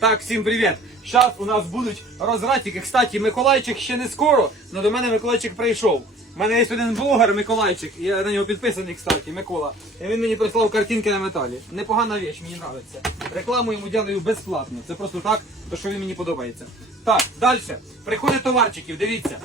Так, всім привіт! Зараз у нас будуть розратики. Кстати, Миколайчик ще не скоро, але до мене Миколайчик прийшов. У мене є один блогер Миколайчик, я на нього підписаний, кстати, Микола. І він мені прислав картинки на металі. Непогана віч, мені подобається. Рекламу йому дякую безплатно. Це просто так, то що він мені подобається. Так, далі. Приходить товарчиків, дивіться.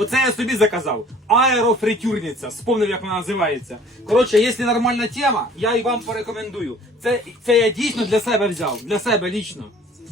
Оце я собі заказав. Аерофритюрниця. Спомнив, як вона називається. Коротше, якщо нормальна тема, я і вам порекомендую. Це, це я дійсно для себе взяв. Для себе лічно.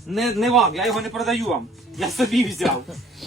Не, не вам, я його не продаю вам. Я собі взяв.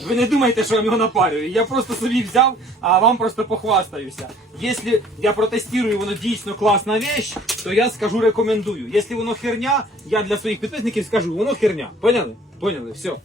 Ви не думайте, що я його напарюю. Я просто собі взяв, а вам просто похвастаюся. Якщо я протестую, воно дійсно класна вещь, то я скажу рекомендую. Якщо воно херня, я для своїх підписників скажу, воно херня. Поняли? Поняли, все.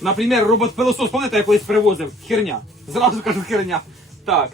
Наприклад, робот-пилосос, пам'ятаєте, я колись привозив? Херня. Зразу кажу херня. Так.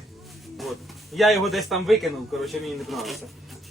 От. Я його десь там викинув, коротше, мені не подобається.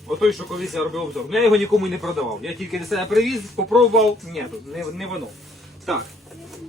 Отой, що колись я робив обзор. Ну, Я його нікому не продавав. Я тільки для себе привіз, попробував. Ні, не, не воно. Так.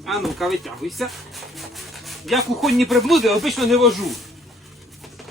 А ну-ка, витягуйся. Я кухонні приблуди обично не вожу.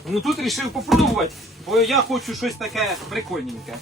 Ну тут вирішив попробувати, бо я хочу щось таке прикольненьке.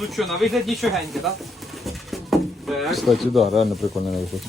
Ну що, на вигляд нічогеньке, так? Так. Кстати, да, реально прикольно на виход.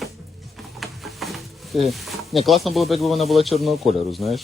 Ти... Не, класно було б, якби вона була чорного кольору, знаєш.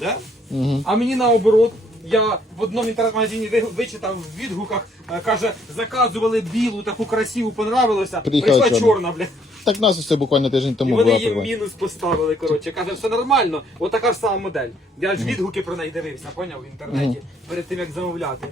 Да? Угу. А мені наоборот. Я в одному інтернет-магазині ви- вичитав в відгуках, е, каже, заказували білу, таку красиву, понравилося. Приїхала Прийшла чорна. чорна, бля. Так нас ось буквально тиждень І тому вони їм права. мінус поставили, коротше. Каже, все нормально, отака ж сама модель. Я ж відгуки про неї дивився, поняв в інтернеті, перед тим як замовляти.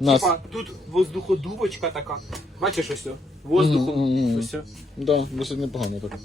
Нас... Типа, тут воздуходувочка така. Бачиш ось? о? Воздухом. Мгм, мгм. Ось. о. Да, досить непогано так.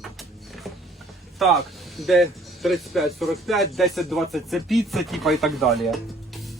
Так, де 35-45, 10-20 це піца, типа і так далі.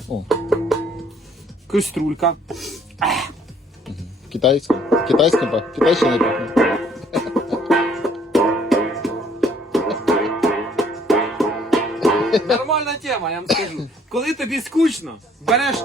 О, Каструлька. китайська. Китайська пах. Китайщина пахне. Нормальна тема, я вам скажу. Коли тобі скучно, береш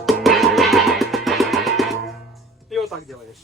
і отак робиш.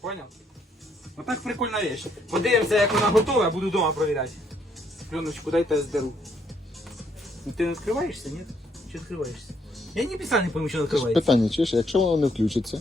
Поняв? Отак прикольна річ. Подивимося, як вона готова, я буду вдома провіряти. Пленочку дайте я здеру. Ну, Ти не відкриваєшся, ні? Чи відкриваєшся? Я не писав, не пойму, що не відкривається. Питання, чуєш, якщо воно не включиться,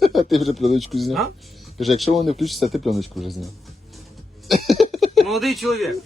ти вже пленочку зняв. Каже, якщо воно не включиться, ти пленочку вже зняв. Молодий чоловік.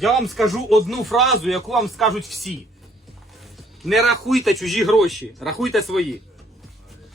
Я вам скажу одну фразу, яку вам скажуть всі. Не рахуйте чужі гроші, рахуйте свої.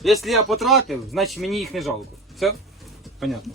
Якщо я потратив, значить мені їх не жалко. Все? Понятно.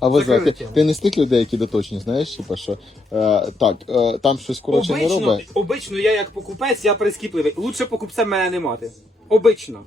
А ви знаєте, тему. ти не з тих людей, які доточні, знаєш, типа що е, так, е, там щось коротше не Обично, робить. обично я як покупець, я прискіпливий. Лучше покупцем мене не мати. Обично.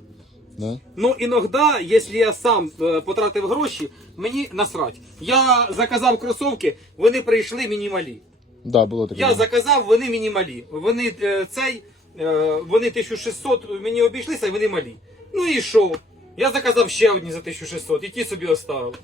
Да? Ну, іноді, якщо я сам е, потратив гроші, мені насрать. Я заказав кросовки, вони прийшли мені малі. Да, було таке. Я заказав, вони мені малі. Вони е, цей, е, вони 1600 мені обійшлися, і вони малі. Ну і що? Я заказав ще одні за 1600, і ті собі оставив.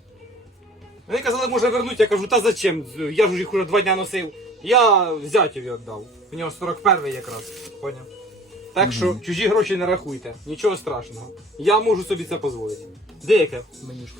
Вони казали, може вернути, я кажу, та зачем? Я ж їх уже два дня носив. Я зятєві віддав. У нього 41 якраз. Поняв? Так що чужі гроші не рахуйте, нічого страшного. Я можу собі це дозволити. Де яке менюшка?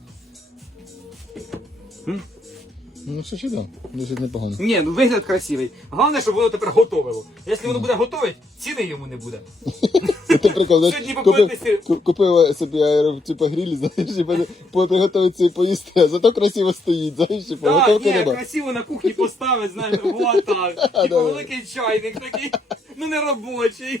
Ну, все ще да, досить непогано. Ні, ну вигляд красивий. Головне, щоб воно тепер готовило. Якщо воно буде готове, ціни йому не буде. Ти прикол, знаєш, купив, ку- купив собі аеро, типа гриль, знаєш, і буде приготувати і поїсти, а зато красиво стоїть, знаєш, типа, Так, готовки ні, нема. красиво на кухні поставить, знаєш, вот так. Типа великий чайник такий, ну не робочий.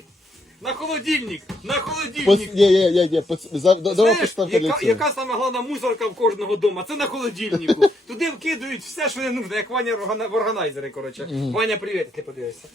На холодильник, на Пос... холодильник. Ні, ні, ні, ні, пос... за... дома Знаєш, яка, цього. яка саме головна мусорка в кожного дома? Це на холодильнику. Туди вкидують все, що не нужно, як Ваня органа- в органайзери, коротше. Ваня, привіт, ти подивишся.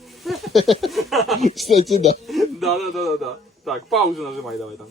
Кстати, да. Да, да, да, да, да. Так, паузу нажимай, давай там.